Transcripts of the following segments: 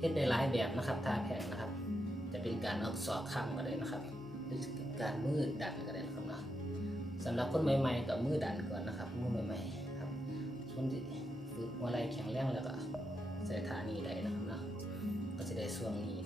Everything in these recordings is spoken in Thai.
เฮ็ดได้หลายแบบนะครับท่าแพงนะครับ จะเป็นการเอาศอกค้ำก็ได้นะครับหรือการมือดันก็ได้นะครับเนาะสำหรับคนใหม่ๆกับมือดันก่อนนะครับมือใหม่ๆครับคนที่ฝึกหัวไหล่แข็งแรงแล้วก็ใส่ท่านี้ได้นะครับเนาะก็จะได้ช่วงนี้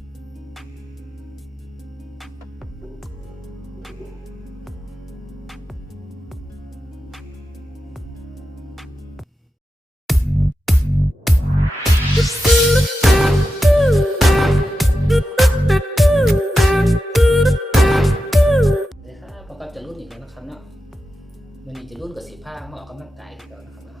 จะรุ่นกับสีผ้ามาออกกำลังกายกแล้วนะครับเนาะ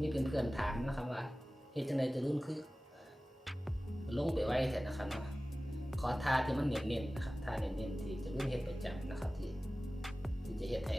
มีเพื่อนๆถามนะครับว่าเฮ็ดจังไดจะรุ่นคือลงไปไว้แทนนะครับเนาะขอทาที่มันเน้นๆนะครับทาเน้นๆที่จะรุ่นเฮ็ดประจำนะครับ ที่ที่จะเฮ็ดให้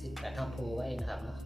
สิบแปดท่องโพไว้นะครับเนาะ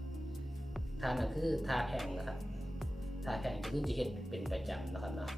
ทานั้นคือทาแพงนะครับทาแพงจะรุ่นจะเฮ็ดเป็นประจำนะครับเนาะ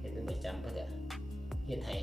เฮ็ดเป็นประจำเพื่อจะเฮ็ดให้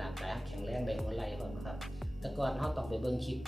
ร่างกายแข็งแรงได้หัวไหล่ก่อนนะครับ แต่ก่อนเขาต้องไปเบิ่งคลิป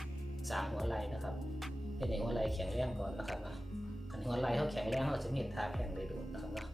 สามหัวไหล่นะครับ เฮ็นให้หัวไหล่แข็งแรงก่อนนะครับนะคันหัวไหล่เขาแข็งแรงเขาจะมีเฮ็ดท่าแพงได้โดนนะครับเนาะ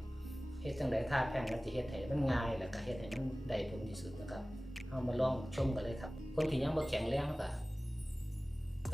เฮ็ดจังไดท่าแพงมันจะเฮ็ดให้มันง่ายแล้วก็เฮ็ดให้มันได้ผลที่สุดนะครับเอามาลองชมกันเลยครับ คนที่ยังบ่แข็งแรงก็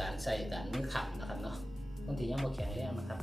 การใส่การมือขับนะครับเนาะคนที่ยังบ่แข็งแรงนะครับ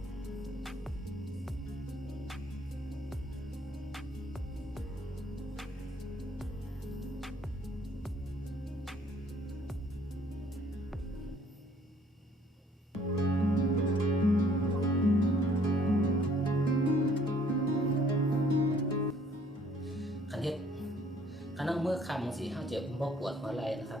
เอามือคำสิเขาจะบ่ปวดหัวไหล่นะครับ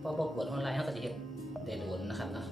พอบ่ปวดหัวไหล่เขาก็จะเห็นได้โดนนะครับเนาะ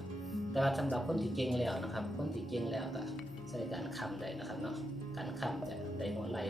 แต่ว่าสำหรับคนที่เก่งแล้วนะครับ คนที่เก่งแล้วก็ใช้การคำได้นะครับเนาะการคำจะได้หัวไหล่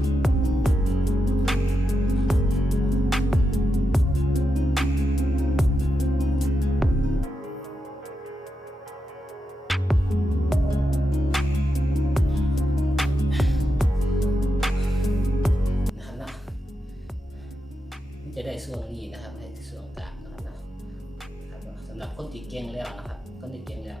พอำหรับคนที่เก่งแล้วนะครับ คนที่เก่งแล้ว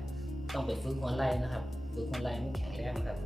ต้องไปฝึกหัวไหล่นะครับฝึกหัวไหล่มันแข็งแรงนะครับ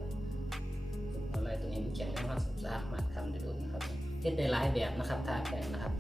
ฝึกหัวไหล่ตัวนี้มันแข็งแรงมากสามารถทำได้ด้วยนะครับเฮ็ดได้หลายแบบนะครับท่าแข่งนะครับ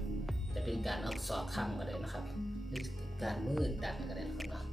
จะเป็นการเอาศอกค้ำก็ได้นะครับหรือการมือดันก็ได้นะครับเนาะ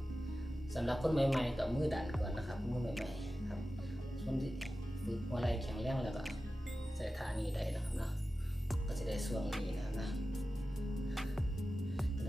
สำหรับคนใหม่ๆก็มือดันก่อนนะครับมือใหม่ๆครับคนที่ฝึกหัวไหล่แข็งแรงแล้วก็ใส่ท่านี้ได้นะครับเนาะก็จะได้ช่วงนี้นะครับนะ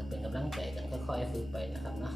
เป็นกำลังใจกันค่อยๆฝึกไปนะครับเนาะ